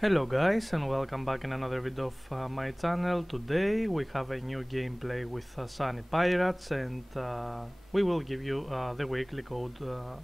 Hello guys and welcome back in another video of uh, my channel. Today we have a new gameplay with uh, Sunny Pirates and uh, we will give you uh, the weekly code uh,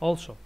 also.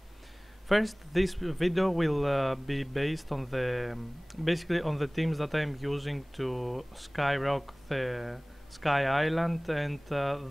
First this video will uh, be based on the basically on the teams that I'm using to skyrock the Sky Island and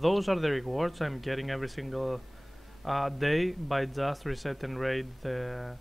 those are the rewards I'm getting every single day by just reset and raid the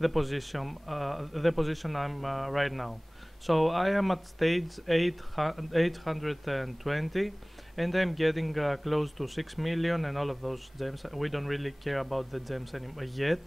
the position uh, the position I'm uh, right now. So I am at stage 820 and I'm getting uh, close to 6 million and all of those gems. We don't really care about the gems anymore yet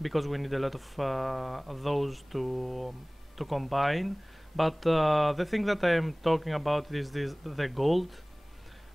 because we need a lot of uh, those to to combine. But uh, the thing that I am talking about is this the gold.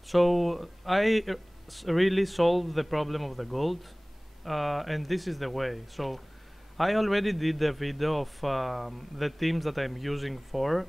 So I really solved the problem of the gold uh, and this is the way. So I already did a video of um, the teams that I'm using for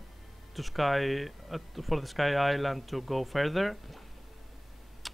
to Sky uh, for the Sky Island to go further.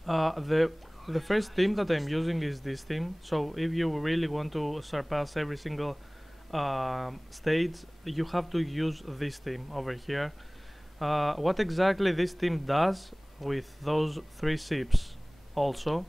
Uh, the the first team that I'm using is this team. So if you really want to surpass every single um, stage, you have to use this team over here. Uh, what exactly this team does with those three ships also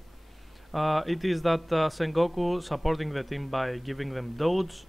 uh, it is that uh, Sengoku supporting the team by giving them dodge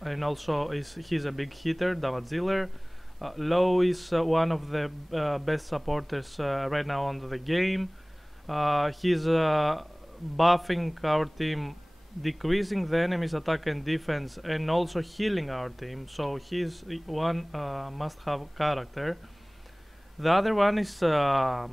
and also is he's a big hitter, damage dealer. Uh, Law is uh, one of the uh, best supporters uh, right now on the game. he's buffing our team, decreasing the enemy's attack and defense and also healing our team. So he's one must-have character. The other one is Zoro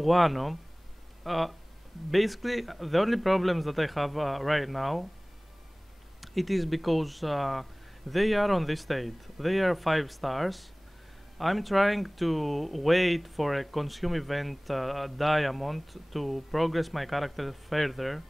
Wano basically the only problems that I have uh, right now it is because uh, they are on this state. They are five stars. I'm trying to wait for a consume event uh, diamond to progress my character further.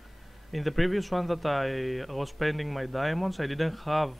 In the previous one that I was spending my diamonds I didn't have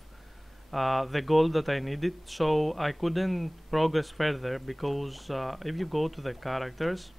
uh, the gold that I needed so I couldn't progress further because uh, if you go to the characters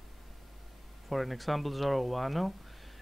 for an example Zoro Wano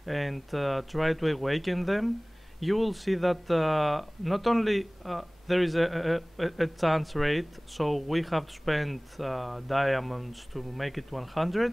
and uh, try to awaken them you will see that uh, not only uh, there is a, a, a, chance rate so we have to spend uh, diamonds to make it 100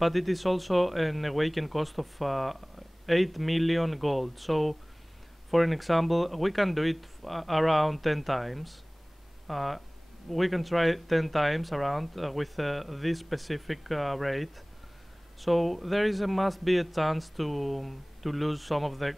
but it is also an awaken cost of uh, 8 million gold. So for an example we can do it uh, around 10 times. We can try 10 times around with this specific rate so there is a must be a chance to to lose some of the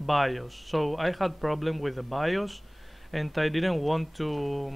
BIOS. So I had problem with the BIOS and I didn't want to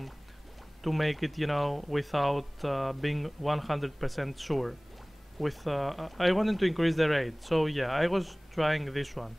to make it you know without uh, being 100% sure with uh, I wanted to increase the rate. So yeah I was trying this one.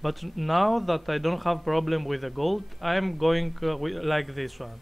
But now that I don't have problem with the gold I'm going uh, like this one.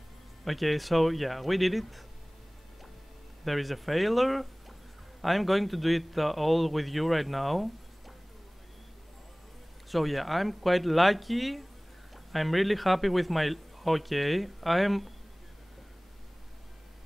Okay so yeah we did it. There is a failure I'm going to do it uh, all with you right now. So yeah I'm quite lucky. I'm really happy with my okay I'm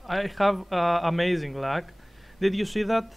I have uh, amazing luck. Did you see that?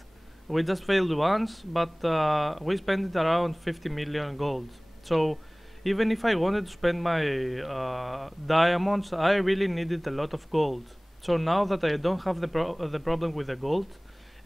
We just failed once but uh, we spent around 50 million gold. So even if I wanted to spend my uh, diamonds I really needed a lot of gold. So now that I don't have the, pro the problem with the gold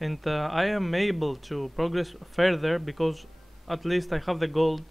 and uh, I am able to progress further because at least I have the gold.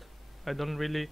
I don't really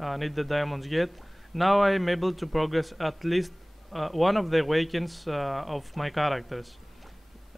uh, need the diamonds yet. Now I am able to progress at least uh, one of the awakens uh, of my characters.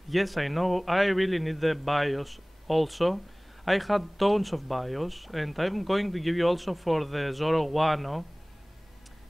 Yes I know. I really need the BIOS also. I had tons of BIOS and I'm going to give you also for the Zoro Wano.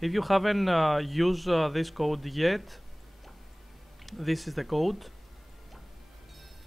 If you haven't uh, used uh, this code yet this is the code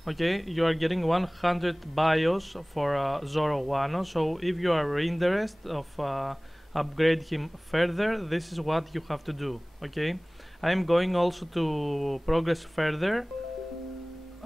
okay you are getting 100 bios for uh, Zoro Wano so if you are interested of uh, upgrade him further this is what you have to do okay? I'm going also to progress further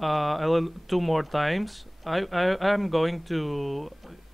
uh, a little, two more times. I, I am going to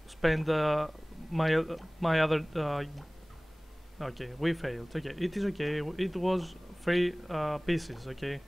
spend uh, my my other uh, okay we failed. Okay it is okay. It was three uh, pieces okay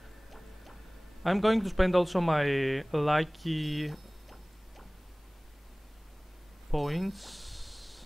I'm going to spend also my lucky points.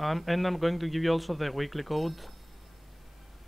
Um, and I'm going to give you also the weekly code.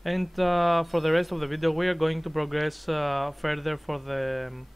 And uh, for the rest of the video we are going to progress uh, further for the um,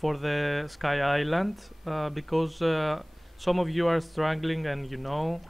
for the Sky Island uh, because uh, some of you are struggling and you know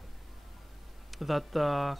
that uh,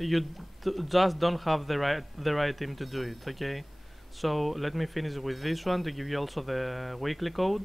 you just don't have the right the right team to do it okay? So let me finish with this one to give you also the weekly code.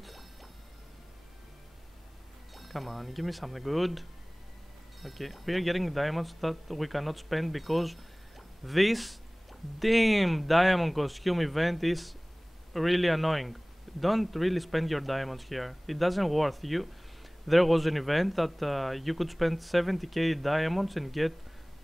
Come on give me something good. Okay we are getting diamonds that we cannot spend because this damn diamond costume event is really annoying. Don't really spend your diamonds here. It doesn't worth you. There was an event that uh, you could spend 70k diamonds and get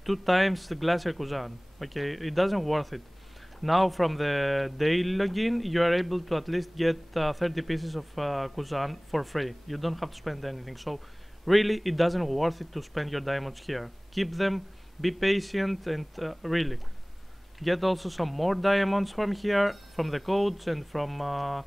two times the glacier Kuzan. Okay it doesn't worth it. Now from the daily login you are able to at least get uh, 30 pieces of uh, Kuzan for free. You don't have to spend anything. So really it doesn't worth it to spend your diamonds here. Keep them be patient and uh, really. Get also some more diamonds from here from the codes and from uh,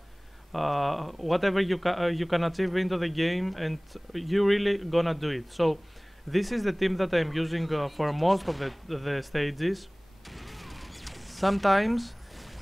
uh, whatever you, ca uh, you can achieve into the game and you really gonna do it. So this is the team that I'm using uh, for most of the, the stages. Sometimes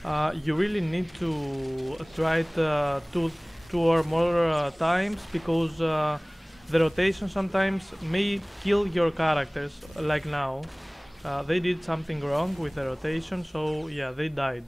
uh, you really need to try it two, two or more times because the rotation sometimes may kill your characters like now. Uh, they did something wrong with the rotation so yeah they died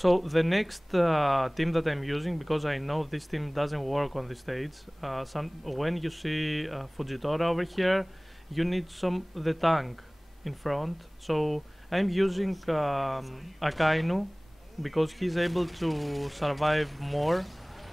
so the next uh, team that I'm using because I know this team doesn't work on the stage uh, some when you see uh, Fujitora over here you need some the tank in front. So I'm using um, Akainu because he's able to survive more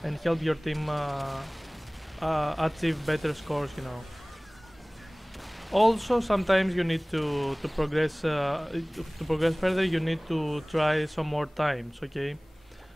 and help your team uh, uh, achieve better scores you know also sometimes you need to to progress uh, to progress further you need to try some more times okay?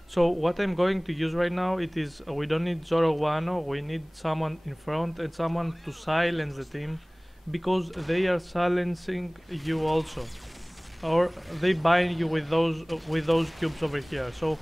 So what I'm going to use right now it is we don't need Zoro Wano we need someone in front and someone to silence the team because they are silencing you also. Or they bind you with those uh, with those cubes over here. So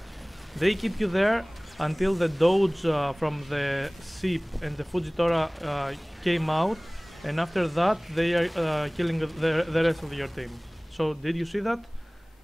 they keep you there until the Doge uh, from the ship and the Fujitora uh, came out and after that they are uh, killing the, the rest of your team. So did you see that?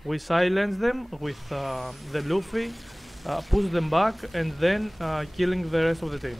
We silence them with uh, the Luffy, uh, push them back and then uh, killing the rest of the team.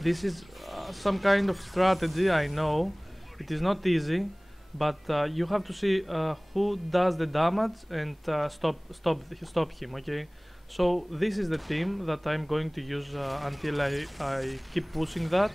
This is some kind of strategy, I know. It is not easy, but you have to see who does the damage and stop, stop, stop him, okay? So this is the team that I'm going to use uh, until I, I keep pushing that.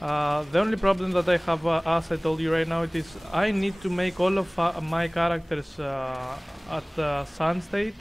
Uh, the only problem that I have, uh, as I told you right now, it is I need to make all of uh, my characters uh, at uh, Sun State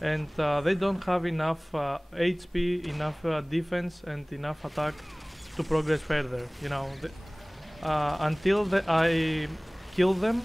and they don't have enough HP, enough defense and enough attack to progress further, you know. The, until the, I kill them,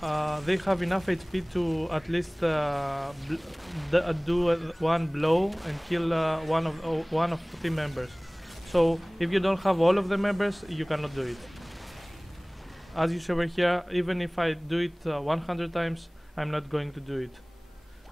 they have enough HP to at least do one blow and kill one of one of the team members. So if you don't have all of the members, you cannot do it. As you see over here, even if I do it 100 times, I'm not going to do it.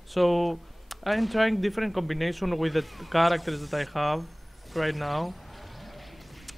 So I'm trying different combination with the characters that I have right now.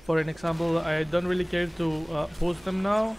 For an example, I don't really care to push them now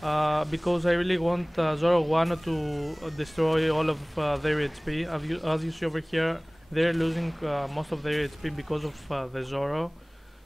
uh, because I really want uh, Zoro Wano to uh, destroy all of uh, their HP. As you, as you, see over here, they're losing uh, most of their HP because of uh, the Zoro.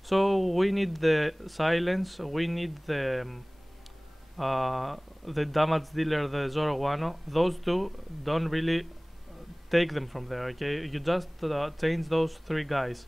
So we need the silence, we need the um, the damage dealer, the Zoro Wano. Those two don't really take them from there, okay? You just change those three guys.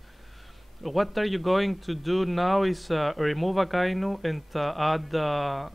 What are you going to do now is remove Akainu and add uh,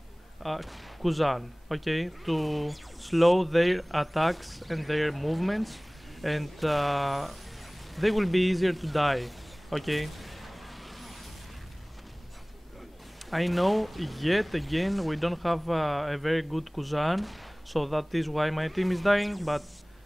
Kuzan, okay, to slow their attacks and their movements, and uh, they will be easier to die, okay. I know yet again we don't have uh, a very good Kuzan, so that is why my team is dying, but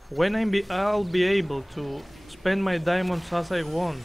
when I be I'll be able to spend my diamonds as I want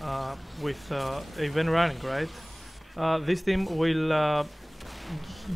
uh, with uh, event running, right? Uh, this team will uh,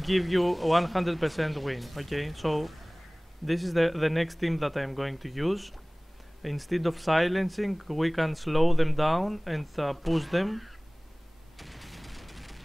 give you 100% win okay? So this is the the next team that I'm going to use. Instead of silencing we can slow them down and uh, push them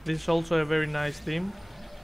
this is also a very nice theme.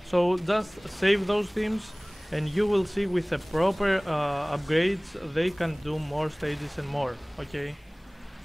So just save those themes and you will see with the proper uh, upgrades they can do more stages and more okay?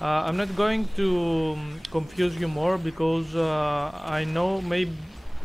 Uh, I'm not going to um, confuse you more because uh, I know maybe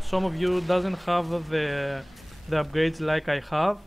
some of you doesn't have the the upgrades like I have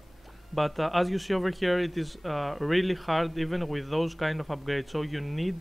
but uh, as you see over here it is uh, really hard even with those kind of upgrades. So you need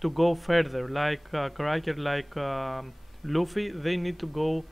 to go further like uh, Cracker like um, Luffy they need to go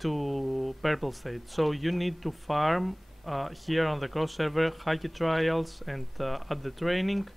to purple state. So you need to farm uh, here on the cross server Haki trials and uh, at the training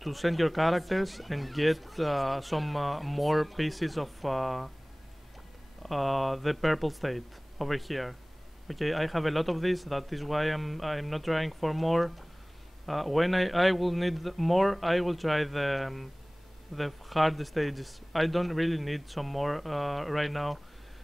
to send your characters and get uh, some uh, more pieces of uh, uh, the purple state over here. Okay I have a lot of this that is why I'm I'm not trying for more. When I, I will need more I will try the um, the hard stages I don't really need some more right now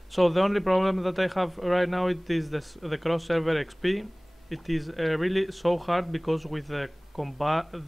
so the only problem that I have right now it is this, the cross server XP. It is uh, really so hard because with the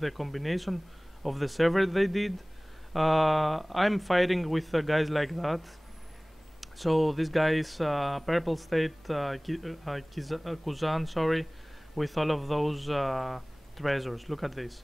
the combination of the server they did, uh, I'm fighting with uh, guys like that. So this guy is uh, Purple State uh, uh, Kuzan, sorry, with all of those treasures. Look at this.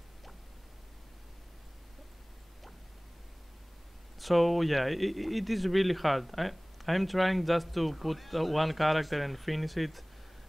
So yeah, it, it is really hard. I, I'm trying just to put uh, one character and finish it.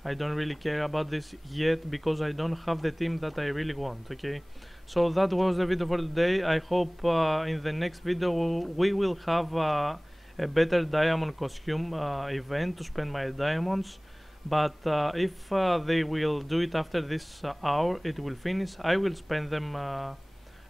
I don't really care about this yet because I don't have the team that I really want, okay? So that was the video for today. I hope uh, in the next video we will have uh, a better diamond costume uh, event to spend my diamonds. But uh, if uh, they will do it after this hour, it will finish, I will spend them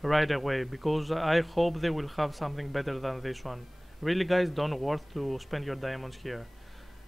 right away because I hope they will have something better than this one. Really guys don't worth to spend your diamonds here.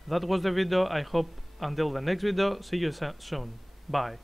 That was the video. I hope until the next video see you soon. Bye